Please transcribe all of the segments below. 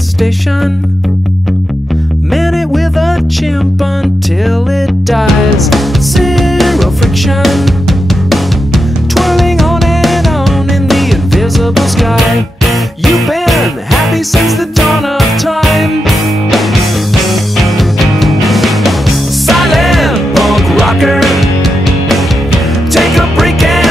station. Man it with a chimp until it dies.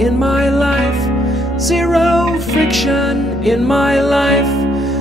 In my life. Zero friction in my life.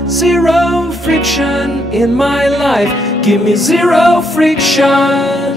Zero friction in my life. Give me zero friction.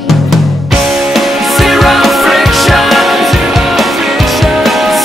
Zero friction.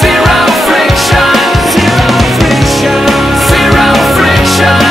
Zero friction. Zero friction. Zero friction.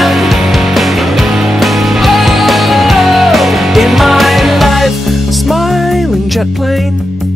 In my life, smiling jet plane.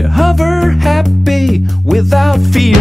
You hover happy without fear.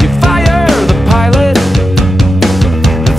You fire the pilot.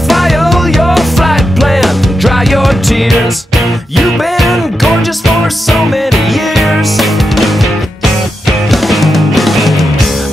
File your flight plan. Dry your tears. You've been gorgeous for so many years.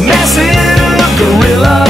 Massive gorilla.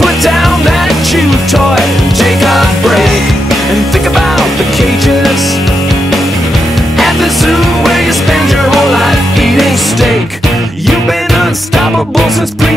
Put down that chew toy. Take a break and think about the cages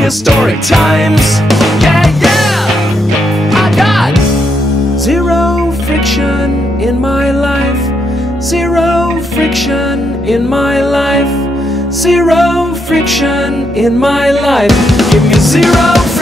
prehistoric times. Yeah, yeah. I got zero friction in my life. Zero friction in my life. Zero friction in my life. Give me zero.